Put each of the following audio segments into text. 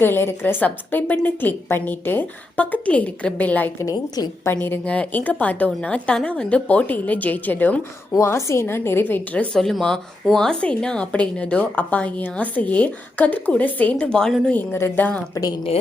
கீழே இருக்கிற சப்ஸ்கிரைப் பண்ணு கிளிக் பண்ணிவிட்டு பக்கத்தில் இருக்கிற பெல் ஐக்கனையும் கிளிக் பண்ணிடுங்க இங்கே பார்த்தோன்னா தனா வந்து போட்டியில் ஜெயிச்சதும் உன் ஆசையை நான் நிறைவேற்ற சொல்லுமா? உன் ஆசை என்ன அப்படின்னதோ அப்பா என் ஆசையே கதிர் கூட சேர்ந்து வாழணுங்கிறது தான் அப்படின்னு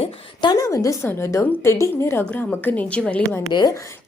தனா வந்து சொன்னதும் திடீர்னு ரகுராமுக்கு நெஞ்சு வலி வந்து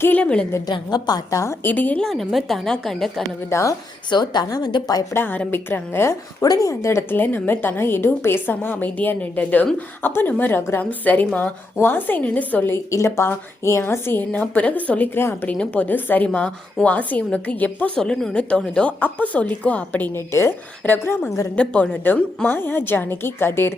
கீழே விழுந்துடுறாங்க. பார்த்தா இது எல்லாம் நம்ம தனா கண்ட கனவு தான் ஸோ தனா வந்து பயப்பட ஆரம்பிக்கிறாங்க. உடனே அந்த இடத்துல நம்ம தனா எதுவும் பேசாமல் அமைதியாக நின்றதும் அப்போ நம்ம ரகுராம் சரிம்மா உன் ஆசை என்னன்னு சொல்லி இல்லைப்பா என் ஆசையை நான் பிறகு சொல்லிக்கிறேன் அப்படின்னு போது சரிம்மா உன் ஆசையை உனக்கு எப்போ சொல்லணும்னு தோணுதோ அப்போ சொல்லிக்கோ அப்படின்னுட்டு ரகுராம் அங்கேருந்து போனதும் மாயா ஜானகி கதிர்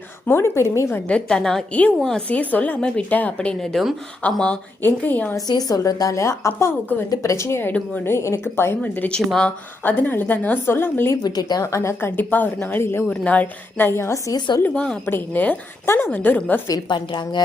மூணு பேருமே வந்து தனா ஏன் உன் ஆசையை சொல்லாமல் விட்ட அப்படின்னதும் அம்மா எங்க என் ஆசையை சொல்கிறதால அப்பாவுக்கு வந்து பிரச்சனை ஆகிடுமோன்னு எனக்கு பயம் வந்துருச்சுமா. அதனால தான் நான் சொல்லாமலே விட்டுட்டேன். ஆனால் கண்டிப்பாக ஒரு நாளில் ஒரு நாள் நான் என் ஆசையை சொல்லுவேன் அப்படின்னு தனா வந்து ரொம்ப ஃபீல் பண்ணுறாங்க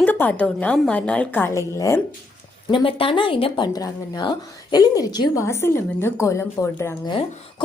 இங்கே பார்த்தோன்னா மறுநாள் காலையில் நம்ம தனா என்ன பண்ணுறாங்கன்னா எழுந்திரிச்சு வாசலில் வந்து கோலம் போடுறாங்க.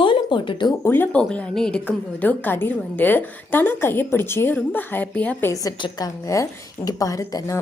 கோலம் போட்டுட்டு உள்ளே போகலான்னு எடுக்கும்போது கதிர் வந்து தனா கையை பிடிச்சி ரொம்ப ஹாப்பியாக பேசிகிட்ருக்காங்க இங்கே பாரு தனா.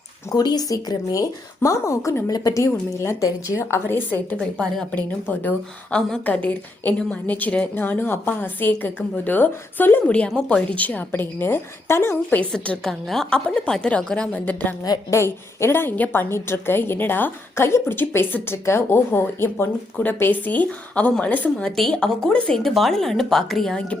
கூடிய சீக்கிரமே மாமாவுக்கு நம்மளை பற்றி உண்மையெல்லாம் தெரிஞ்சு அவரே சேர்த்து வைப்பார் அப்படின்னும் போதும் ஆமாம் கதிர் என்ன மன்னிச்சிரு. நானும் அப்பா ஆசையை கேட்கும்போது சொல்ல முடியாமல் போயிடுச்சு அப்படின்னு தனாவும் பேசிகிட்டு இருக்காங்க. அப்படின்னு பார்த்து ரகுராம் வந்துடுறாங்க. டேய் என்னடா இங்கே பண்ணிகிட்ருக்க என்னடா கையை பிடிச்சி பேசிகிட்ருக்க ஓஹோ என் பொண்ணு கூட பேசி அவன் மனசு மாற்றி அவன் கூட சேர்ந்து வாழலான்னு பார்க்குறியா இங்கே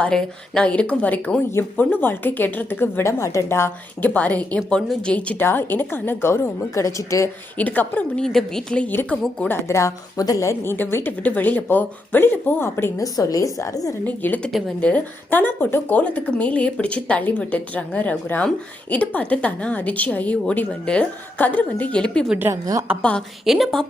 பாரு நான் இருக்கும் வரைக்கும் என் பொண்ணு வாழ்க்கை கேட்டுறதுக்கு விட மாட்டேன்டா. இங்கே பாரு என் பொண்ணு ஜெயிச்சிட்டா எனக்கு எனக்கான கௌரவமும் கிடைச்சிட்டு இதுக்கப்புறம் நீ இந்த வீட்டில் இருக்கவும் கூடாதுடா. முதல்ல நீ இந்த வீட்டை விட்டு வெளியில் போ. வெளியில் போ அப்படின்னு சொல்லி சரசரன்னு இழுத்துட்டு வந்து தனா போட்டு கோலத்துக்கு மேலேயே பிடிச்சி தள்ளி விட்டுட்டுறாங்க ரகுராம். இது பார்த்து தனா அதிர்ச்சியாகி ஓடி வந்து கதிர் வந்து எழுப்பி விடுறாங்க. அப்பா என்னப்பா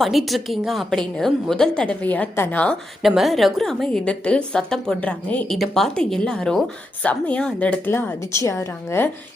பண்ணிட்டு இருக்கீங்க அப்படின்னு முதல் தடவையா தனா நம்ம ரகுராமை எதிர்த்து சத்தம் போடுறாங்க. இதை பார்த்து எல்லாரும் செம்மையா அந்த இடத்துல அதிர்ச்சி ஆகுறாங்க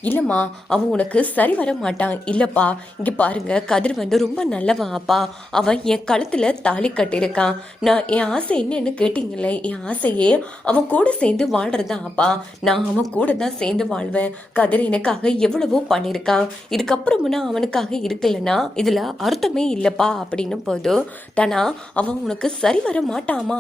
இல்லைம்மா அவன் உனக்கு சரி வர மாட்டான். இல்லைப்பா இங்கே பாருங்க கதிர் வந்து ரொம்ப நல்லவன் அப்பா. அவன் என் கழுத்தில் தாலி கட்டியிருக்கான். நான் என் ஆசை என்னன்னு கேட்டீங்களே என் ஆசையே அவன் கூட சேர்ந்து வாழ்கிறதான் அப்பா. நான் அவன் கூட தான் சேர்ந்து வாழ்வேன். கதிர் எனக்காக எவ்வளவோ பண்ணியிருக்கான். இதுக்கப்புறமும் நான் அவனுக்காக இருக்கலைன்னா இதில் அர்த்தமே இல்லைப்பா அப்படின்னு போதும் தானா அவன் உனக்கு சரி வர மாட்டாமா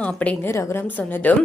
அப்படின்னு ரகுராம் சொன்னதும்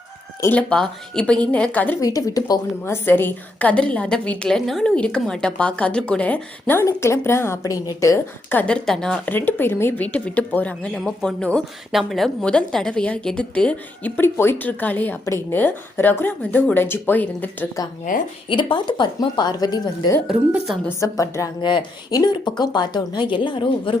இல்லைப்பா இப்போ என்ன கதிர் வீட்டை விட்டு போகணுமா? சரி கதிர் இல்லாத வீட்டில் நானும் இருக்க மாட்டேப்பா கதிர் கூட. நானும் கிளம்புறேன் அப்படின்னுட்டு கதிர் தனா ரெண்டு பேருமே வீட்டை விட்டு போகிறாங்க நம்ம பொண்ணு நம்மளை முதல் தடவையாக எதிர்த்து இப்படி போயிட்டுருக்காளே அப்படின்னு ரகுராம் வந்து உடைஞ்சு போய் இருந்துட்டுருக்காங்க. இதை பார்த்து பத்மா பார்வதி வந்து ரொம்ப சந்தோஷப்படுறாங்க. இன்னொரு பக்கம் பார்த்தோன்னா எல்லாரும் ஒவ்வொரு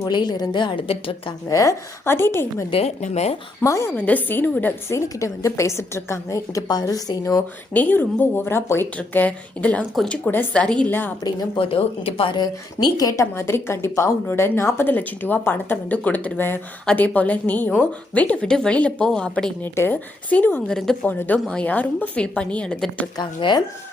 மூலையிலிருந்து அழுதுட்டுருக்காங்க. அதே டைம் வந்து நம்ம மாயா வந்து சீனுவோட சீனுக்கிட்ட வந்து பேசிகிட்ருக்காங்க சொல்கிறாங்க இங்கே பாரு சீனு நீயும் ரொம்ப ஓவராக போயிட்டுருக்க. இதெல்லாம் கொஞ்சம் கூட சரியில்லை அப்படின்னும் போதும் இங்கே பாரு நீ கேட்ட மாதிரி கண்டிப்பாக உன்னோட நாற்பது லட்சம் ரூபா பணத்தை வந்து கொடுத்துடுவேன் அதே போல் நீயும் வீட்டை விட்டு வெளியில் போ அப்படின்னுட்டு சீனு அங்கேருந்து போனதும் மாயா ரொம்ப ஃபீல் பண்ணி அழுதுட்டு இருக்காங்க.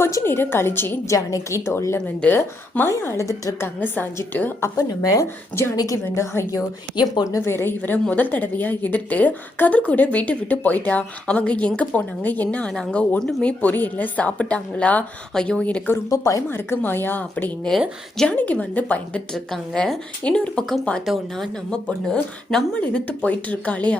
கொஞ்ச நேரம் கழிச்சு ஜானகி தோல்ல வந்து மாயா அழுதுட்டு இருக்காங்க சாஞ்சிட்டு. அப்போ நம்ம ஜானகி வந்து ஐயோ என் பொண்ணு வேற இவரை முதல் தடவையா எதிர்த்து கதிர் கூட வீட்டை விட்டு போயிட்டா. அவங்க எங்க போனாங்க? என்ன ஆனாங்க? ஒண்ணுமே புரியல. சாப்பிட்டாங்களா? ஐயோ எனக்கு ரொம்ப பயமா இருக்கு மாயா அப்படின்னு ஜானகி வந்து பயந்துட்டு இருக்காங்க. இன்னொரு பக்கம் பார்த்தோம்னா நம்ம பொண்ணு நம்மளை எதிர்த்து போயிட்டு இருக்காளே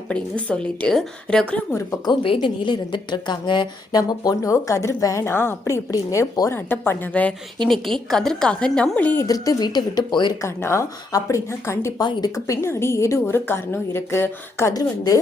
அப்படின்னு சொல்லிட்டு ரகுராம் ஒரு பக்கம் வேதனையில இருந்துட்டு இருக்காங்க. நம்ம பொண்ணு கதிர் வேணாம். அப்படி இப்படின்னு போராட்டம் பண்ணவன் இன்னைக்கு கதிர்க்காக நம்மளே எதிர்த்து வீட்டை விட்டு போயிருக்கானா? அப்படின்னா கண்டிப்பாக இதுக்கு பின்னாடி ஏதோ ஒரு காரணம் இருக்குது கதிர் வந்து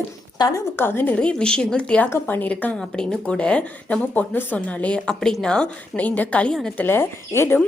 தனவுக்காக நிறைய விஷயங்கள் தியாகம் பண்ணியிருக்கான் அப்படின்னு கூட நம்ம பொண்ணு சொன்னாலே. அப்படின்னா இந்த கல்யாணத்தில் ஏதும்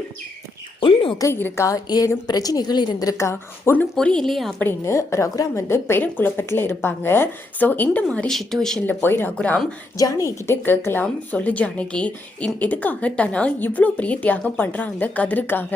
உள்நோக்கு இருக்கா? ஏதும் பிரச்சனைகள் இருந்திருக்கா? ஒன்றும் புரியலையே அப்படின்னு ரகுராம் வந்து பெரும் குழப்பத்தில் இருப்பாங்க. ஸோ இந்த மாதிரி சுச்சுவேஷனில் போய் ரகுராம் ஜானகிக்கிட்ட கேட்கலாம். சொல்லு ஜானகி இன் எதுக்காக தானா இவ்வளோ பெரிய தியாகம் பண்ணுறான் அந்த கதிருக்காக?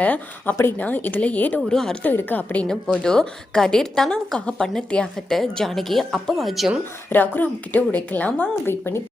அப்படின்னா இதில் ஏதோ ஒரு அர்த்தம் இருக்குது அப்படின்னு போதும் கதிர் தனவுக்காக பண்ண தியாகத்தை ஜானகி அப்பவாச்சும் ரகுராம் கிட்ட உடைக்கலாம். வாங்க வெயிட் பண்ணி